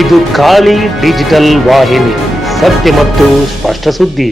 ಇದು ಖಾಲಿ ಡಿಜಿಟಲ್ ವಾಹಿನಿ, ಸತ್ಯ ಮತ್ತು ಸ್ಪಷ್ಟ ಸುದ್ದಿ.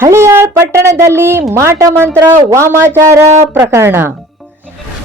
ಹಳಿಯಾಳ್ ಪಟ್ಟಣದಲ್ಲಿ ಮಾಟ ಮಂತ್ರ ವಾಮಾಚಾರ ಪ್ರಕರಣ.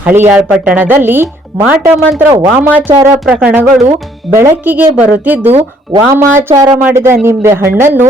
ಹಳಿಯಾಳ್ ಪಟ್ಟಣದಲ್ಲಿ ಮಾಟ ಮಂತ್ರ ವಾಮಾಚಾರ ಪ್ರಕರಣಗಳು ಬೆಳಕಿಗೆ ಬರುತ್ತಿದ್ದು, ವಾಮಾಚಾರ ಮಾಡಿದ ನಿಂಬೆ ಹಣ್ಣನ್ನು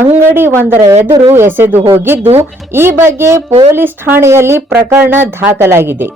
ಅಂಗಡಿ ಒಂದರ ಎದುರು ಎಸೆದು ಹೋಗಿದ್ದು, ಈ ಬಗ್ಗೆ ಪೊಲೀಸ್ ಠಾಣೆಯಲ್ಲಿ ಪ್ರಕರಣ ದಾಖಲಾಗಿದೆ.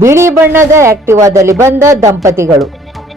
ಬಿಳಿ ಬಣ್ಣದ ಆಕ್ಟಿವಾದಲ್ಲಿ ಬಂದ ದಂಪತಿಗಳು.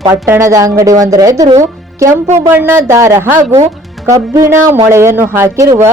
ಪಟ್ಟಣದ ಅಂಗಡಿ ಒಂದರ ಎದುರು ಕೆಂಪು ಬಣ್ಣ ದಾರ ಹಾಗೂ ಕಬ್ಬಿಣ ಮೊಳೆಯನ್ನು ಹಾಕಿರುವ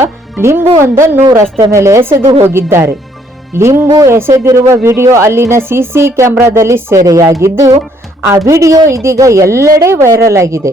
ಲಿಂಬುವೊಂದನ್ನು ರಸ್ತೆ ಮೇಲೆ ಎಸೆದು ಹೋಗಿದ್ದಾರೆ. ಲಿಂಬು ಎಸೆದಿರುವ ವಿಡಿಯೋ ಅಲ್ಲಿನ ಸಿಸಿ ಕ್ಯಾಮೆರಾದಲ್ಲಿ ಸೆರೆಯಾಗಿದ್ದು, ಆ ವಿಡಿಯೋ ಇದೀಗ ಎಲ್ಲೆಡೆ ವೈರಲ್ ಆಗಿದೆ.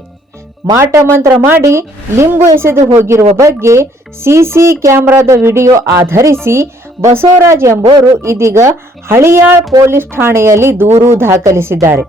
ಮಾಟ ಮಂತ್ರ ಮಾಡಿ ಲಿಂಬು ಎಸೆದು ಹೋಗಿರುವ ಬಗ್ಗೆ ಸಿಸಿ ಕ್ಯಾಮೆರಾದ ವಿಡಿಯೋ ಆಧರಿಸಿ ಬಸವರಾಜ್ ಎಂಬುವರು ಇದೀಗ ಹಳಿಯಾಳ್ ಪೊಲೀಸ್ ಠಾಣೆಯಲ್ಲಿ ದೂರು ದಾಖಲಿಸಿದ್ದಾರೆ.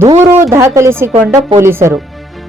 ದೂರು ದಾಖಲಿಸಿಕೊಂಡ ಪೊಲೀಸರು.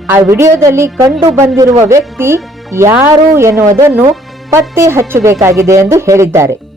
ಆ ವಿಡಿಯೋದಲ್ಲಿ ಕಂಡು ಬಂದಿರುವ ವ್ಯಕ್ತಿ ಯಾರು ಎನ್ನುವುದನ್ನು ಪತ್ತೆ ಹಚ್ಚಬೇಕಾಗಿದೆ ಎಂದು ಹೇಳಿದ್ದಾರೆ.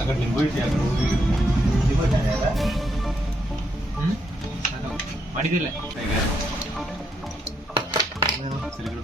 अगर लिंबू ही अगर लिंबू जाने वाला हम्म आता मणि दिले सही है सही करो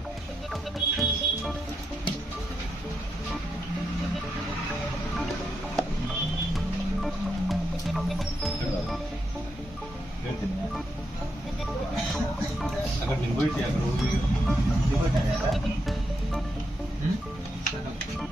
अगर लिंबू ही अगर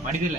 ಮಾಡಿದಿಲ್ಲ.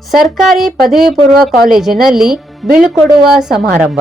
ಸರ್ಕಾರಿ ಪದವಿ ಪೂರ್ವ ಕಾಲೇಜಿನಲ್ಲಿ ಬೀಳ್ಕೊಡುವ ಸಮಾರಂಭ.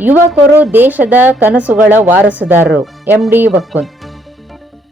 ಯುವಕರು ದೇಶದ ಕನಸುಗಳ ವಾರಸುದಾರರು, ಎಂಡಿ ವಕ್ಕುನ್.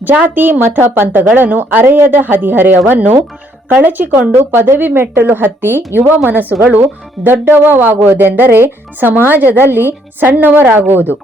ಜಾತಿ, ಮತ, ಪಂಥಗಳನ್ನು ಅರೆಯದ ಹದಿಹರೆಯವನ್ನು ಕಳಚಿಕೊಂಡು ಪದವಿ ಮೆಟ್ಟಲು ಹತ್ತಿ ಯುವ ಮನಸ್ಸುಗಳು ದೊಡ್ಡವವಾಗುವುದೆಂದರೆ ಸಮಾಜದಲ್ಲಿ ಸಣ್ಣವರಾಗುವುದು.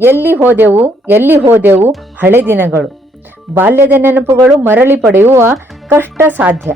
ಎಲ್ಲಿ ಹೋದೆವು ಎಲ್ಲಿ ಹೋದೆವು ಹಳೆ ದಿನಗಳು. ಬಾಲ್ಯದ ನೆನಪುಗಳು ಮರಳಿ ಪಡೆಯುವ ಕಷ್ಟ ಸಾಧ್ಯ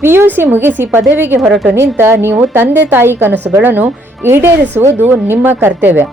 ಪಿಯುಸಿ ಮುಗಿಸಿ ಪದವಿಗೆ ಹೊರಟು ನಿಂತ ನೀವು ತಂದೆ ತಾಯಿ ಕನಸುಗಳನ್ನು ಈಡೇರಿಸುವುದು ನಿಮ್ಮ ಕರ್ತವ್ಯ.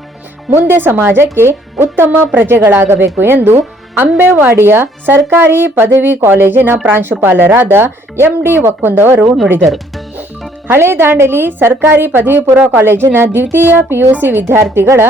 ಮುಂದೆ ಸಮಾಜಕ್ಕೆ ಉತ್ತಮ ಪ್ರಜೆಗಳಾಗಬೇಕು ಎಂದು ಅಂಬೇವಾಡಿಯ ಸರ್ಕಾರಿ ಪದವಿ ಕಾಲೇಜಿನ ಪ್ರಾಂಶುಪಾಲರಾದ ಎಂಡಿ ವಕ್ಕುಂದವರು ನುಡಿದರು. ಹಳೆ ದಾಂಡೇಲಿ ಸರ್ಕಾರಿ ಪದವಿ ಪೂರ್ವ ಕಾಲೇಜಿನ ದ್ವಿತೀಯ ಪಿಯುಸಿ ವಿದ್ಯಾರ್ಥಿಗಳ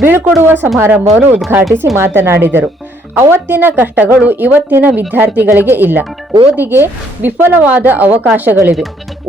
ಬೀಳ್ಕೊಡುವ ಸಮಾರಂಭವನ್ನು ಉದ್ಘಾಟಿಸಿ ಮಾತನಾಡಿದರು. ಅವತ್ತಿನ ಕಷ್ಟಗಳು ಇವತ್ತಿನ ವಿದ್ಯಾರ್ಥಿಗಳಿಗೆ ಇಲ್ಲ. ಓದಿಗೆ ವಿಫಲವಾದ ಅವಕಾಶಗಳಿವೆ.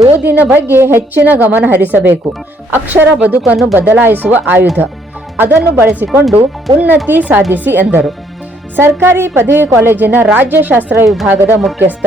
ಓದಿನ ಬಗ್ಗೆ ಹೆಚ್ಚಿನ ಗಮನ ಹರಿಸಬೇಕು. ಅಕ್ಷರ ಬದುಕನ್ನು ಬದಲಾಯಿಸುವ ಆಯುಧ. ಅದನ್ನು ಬಳಸಿಕೊಂಡು ಉನ್ನತಿ ಸಾಧಿಸಿ ಎಂದರು. ಸರ್ಕಾರಿ ಪದವಿ ಕಾಲೇಜಿನ ರಾಜ್ಯಶಾಸ್ತ್ರ ವಿಭಾಗದ ಮುಖ್ಯಸ್ಥ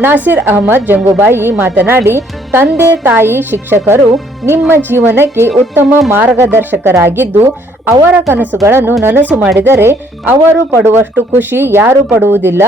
ನಾಸಿರ್ ಅಹಮದ್ ಜಂಗುಬಾಯಿ ಮಾತನಾಡಿ, ತಂದೆ ತಾಯಿ ಶಿಕ್ಷಕರು ನಿಮ್ಮ ಜೀವನಕ್ಕೆ ಉತ್ತಮ ಮಾರ್ಗದರ್ಶಕರಾಗಿದ್ದು, ಅವರ ಕನಸುಗಳನ್ನು ನನಸು ಮಾಡಿದರೆ ಅವರು ಪಡುವಷ್ಟು ಖುಷಿ ಯಾರು ಪಡುವುದಿಲ್ಲ.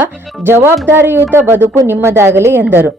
ಜವಾಬ್ದಾರಿಯುತ ಬದುಕು ನಿಮ್ಮದಾಗಲಿ ಎಂದರು.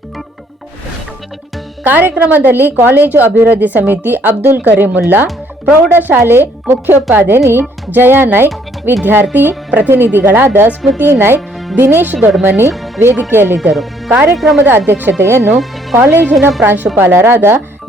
ಕಾರ್ಯಕ್ರಮದಲ್ಲಿ ಕಾಲೇಜು ಅಭಿವೃದ್ಧಿ ಸಮಿತಿ ಅಬ್ದುಲ್ ಕರೀಮುಲ್ಲಾ, ಪ್ರೌಢಶಾಲೆ ಮುಖ್ಯೋಪಾಧ್ಯಾಯಿನಿ ಜಯಾ ನಾಯ್ಕ್, ವಿದ್ಯಾರ್ಥಿ ಪ್ರತಿನಿಧಿಗಳಾದ ಸ್ಮೃತಿ ನಾಯ್ಕ್ ದಿನೇಶ್ ದೊಡ್ಮನಿ ವೇದಿಕೆಯಲ್ಲಿದ್ದರು. ಕಾರ್ಯಕ್ರಮದ ಅಧ್ಯಕ್ಷತೆಯನ್ನು ಕಾಲೇಜಿನ ಪ್ರಾಂಶುಪಾಲರಾದ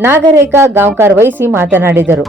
ನಾಗರೇಖಾ ಗಾಂವ್ಕರ್ ವಹಿಸಿ ಮಾತನಾಡಿದರು.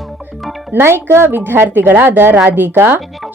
ನಾಯ್ಕ ವಿದ್ಯಾರ್ಥಿಗಳಾದ ರಾಧಿಕಾ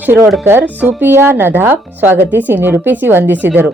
ಶಿರೋಡ್ಕರ್, ಸುಪಿಯಾ ನದಾಬ್ ಸ್ವಾಗತಿಸಿ ನಿರೂಪಿಸಿ ವಂದಿಸಿದರು.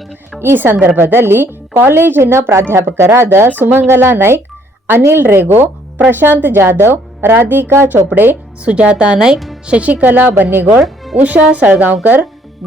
ಈ ಸಂದರ್ಭದಲ್ಲಿ ಕಾಲೇಜಿನ ಪ್ರಾಧ್ಯಾಪಕರಾದ ಸುಮಂಗಲಾ ನಾಯ್ಕ್, ಅನಿಲ್ ರೇಗೋ, ಪ್ರಶಾಂತ್ ಜಾಧವ್, ರಾಧಿಕಾ ಚೋಪ್ಡೆ, ಸುಜಾತಾ ನಾಯ್ಕ್, ಶಶಿಕಲಾ ಬನ್ನಿಗೋಳ್, ಉಷಾ ಸಳ್ಗಾಂವ್ಕರ್,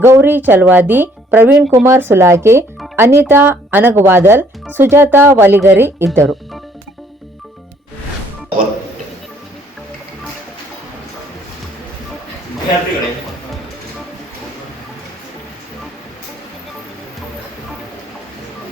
ಗೌರಿ ಚಲ್ವಾದಿ ಪ್ರವೀಣ್ ಕುಮಾರ್ ಸುಲಾಕೆ, ಅನಿತಾ ಅನಗವಾದಲ್, ಸುಜಾತಾ ವಾಲಿಗರಿ ಇದ್ದರು.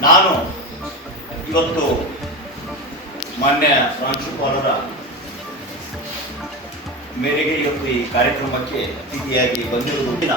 ನಾನು ಇವತ್ತು ಮಾನ್ಯ ಪ್ರಾಂಶುಪಾಲರ ಮೇರೆಗೆ ಇವತ್ತು ಈ ಕಾರ್ಯಕ್ರಮಕ್ಕೆ ಅತಿಥಿಯಾಗಿ ಬಂದಿರುವುದು.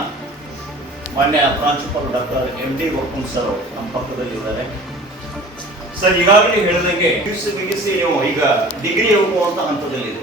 ಮಾನ್ಯ ಪ್ರಾಂಶುಪಾಲ doctor M D Vakkun sir ನಮ್ಮ ಪಕ್ಕದಲ್ಲಿ ಇದ್ದಾರೆ. ಸರ್, ಈಗಾಗಲೇ ಹೇಳಿದಂಗೆ ಬಿಗಿಸಿ ಬಿಗಿಸಿ ನೀವು ಈಗ ಡಿಗ್ರಿ ಹೋಗುವಂತ ಹಂತದಲ್ಲಿದೆ.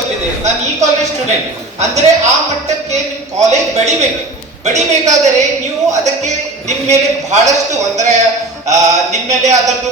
ಓದಿದೆ ನಾನು ಈ ಕಾಲೇಜ್ ಸ್ಟೂಡೆಂಟ್ ಅಂದ್ರೆ ಆ ಮಟ್ಟಕ್ಕೆ ನಿಮ್ ಕಾಲೇಜ್ ಬೆಳಿಬೇಕು. ಬೆಳಿಬೇಕಾದರೆ ನೀವು ಅದಕ್ಕೆ ನಿಮ್ ಮೇಲೆ ಬಹಳಷ್ಟು ಅಂದ್ರೆ ನಿಮ್ಮ ಮೇಲೆ ಅದರದ್ದು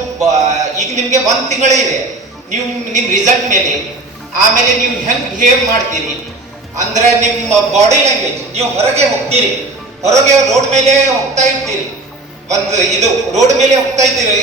ಈಗ ನಿಮಗೆ ಒಂದು ತಿಂಗಳೇ ಇದೆ. ನೀವು ನಿಮ್ಮ ರಿಸಲ್ಟ್ ಮೇಲೆ. ಆಮೇಲೆ ನೀವು ಹೆಂಗೆ ಬಿಹೇವ್ ಮಾಡ್ತೀರಿ? ಅಂದ್ರೆ ನಿಮ್ಮ ಬಾಡಿ ಲ್ಯಾಂಗ್ವೇಜ್ ನೀವು ಹೊರಗೆ ಹೋಗ್ತೀರಿ. ಹೊರಗೆ ರೋಡ್ ಮೇಲೆ ಹೋಗ್ತಾ ಇರ್ತೀರಿ. ಒಂದು ಇದು ರೋಡ್ ಮೇಲೆ ಹೋಗ್ತಾ ಇದ್ದೀರಿ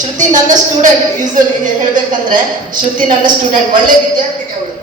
ಶ್ರುತಿ ನನ್ನ ಸ್ಟೂಡೆಂಟ್ ಯೂಸಲಿ ಹೇಳ್ಬೇಕಂದ್ರೆ ಶ್ರುತಿ ನನ್ನ ಸ್ಟೂಡೆಂಟ್ ಒಳ್ಳೆ ವಿದ್ಯಾರ್ಥಿನಿ ಅವಳು.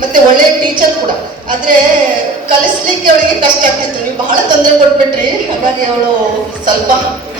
ಮತ್ತೆ ಒಳ್ಳೆ ಟೀಚರ್ ಕೂಡ. ಆದ್ರೆ ಕಲಿಸ್ಲಿಕ್ಕೆ ಅವಳಿಗೆ ಕಷ್ಟ ಆಗ್ತಿತ್ತು. ನೀವು ಬಹಳ ತೊಂದರೆ ಕೊಟ್ಬಿಟ್ರಿ. ಹಾಗಾಗಿ ಅವಳು ಸ್ವಲ್ಪ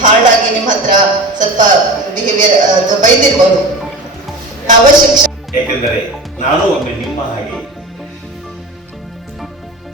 ಹಾರ್ಡ್ ಆಗಿ ನಿಮ್ಮ ಹತ್ರ ಸ್ವಲ್ಪ ಬಿಹೇವಿಯರ್ ಬೈದಿರ್ಬೋದು. ಅವಶಿಕ್ಷ ಶಿಕ್ಷಣ ಯಾಕೆಂದರೆ ನಾನು ಒಮ್ಮೆ ನಿಮ್ಮ ಹಾಗೆ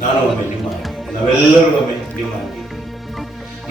ನಾನು ಒಮ್ಮೆ ನಿಮ್ಮ ನಾವೆಲ್ಲರೂ ಒಮ್ಮೆ ನಿಮ್ಮ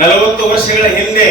ನಲವತ್ತು ವರ್ಷಗಳ ಹಿಂದೆ,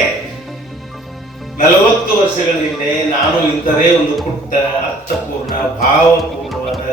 ನಲವತ್ತು ವರ್ಷಗಳ ಹಿಂದೆ ನಾನು ಇಂಥದೇ ಒಂದು ಪುಟ್ಟ ಅರ್ಥಪೂರ್ಣ, ಭಾವಪೂರ್ಣವಾದ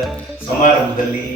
ಸಮಾರಂಭದಲ್ಲಿ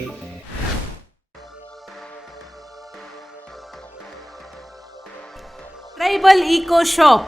ಟ್ರೈಬಲ್ ಈಕೋ ಶಾಪ್